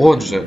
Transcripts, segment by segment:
Отже,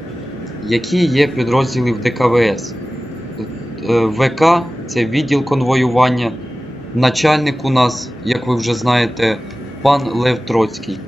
які є підрозділи в ДКВС? Е, ВК це відділ конвоювання. Начальник у нас, як ви вже знаєте, пан Лев Троцький.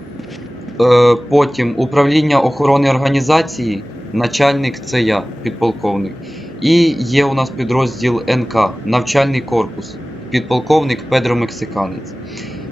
Е, Потім управління охорони організації, начальник це я, підполковник. І є у нас підрозділ НК, навчальний корпус, підполковник Педро Мексиканець.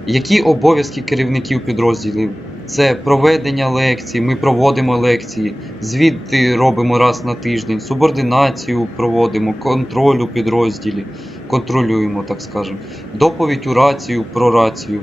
Які обов'язки керівників підрозділів? Це проведення лекцій, ми проводимо лекції, звіти робимо раз на тиждень, субординацію проводимо, контроль у підрозділі, контролюємо, так скажемо, доповідь у рацію про рацію.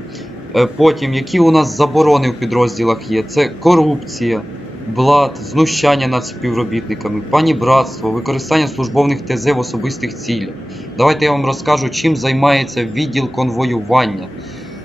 Е, Потім, які у нас заборони в підрозділах є? Це корупція, блат, знущання над співробітниками, панібратство, використання службових ТЗ в особистих цілях. Давайте я вам розкажу, чим займається відділ конвоювання,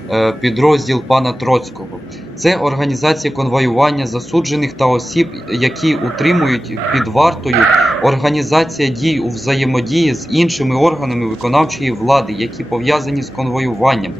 е, підрозділ пана Троцького. Це організація конвоювання засуджених та осіб, які утримують під вартою організація дій у взаємодії з іншими органами виконавчої влади, які пов'язані з конвоюванням.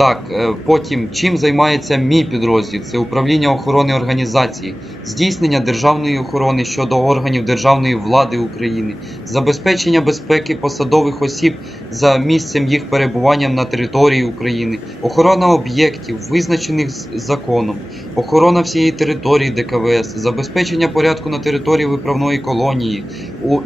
Так, е, потім чим займається мій підрозділ? Це управління охорони організації, здійснення державної охорони щодо органів державної влади України, забезпечення безпеки посадових осіб за місцем їх перебування на території України, охорона об'єктів, визначених законом, охорона всієї території ДКВС, забезпечення порядку на території виправної колонії,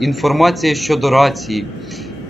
інформація щодо рації.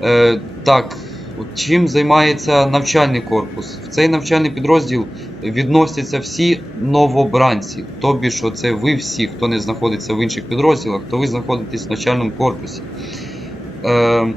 Е, так, от чим займається навчальний корпус? В цей навчальний підрозділ відносяться всі новобранці. Тобі що це ви всі, хто не знаходиться в інших підрозділах, то ви знаходитесь в навчальному корпусі. Е,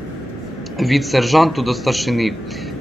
від сержанту до старшини.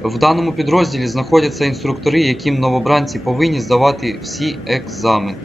В даному підрозділі знаходяться інструктори, яким новобранці повинні здавати всі екзамени.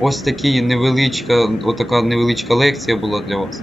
Ось такі невеличка, отака невеличка лекція була для вас.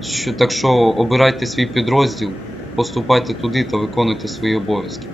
Що, так що обирайте свій підрозділ, поступайте туди та виконуйте свої обов'язки.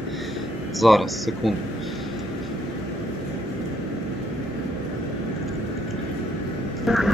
Зараз, секунду.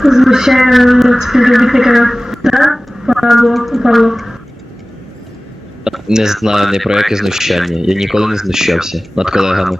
Знущання над. Так, Павло, Павло. Не знаю ні про яке знущання. Я ніколи не знущався над колегами.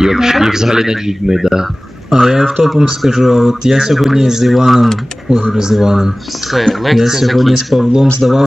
І, взагалі- і взагалі над людьми, да. А я автопом скажу, а от я сьогодні з Іваном, ой, говорю, з Іваном. Все, Я лекція сьогодні з закінчена. Павлом здавав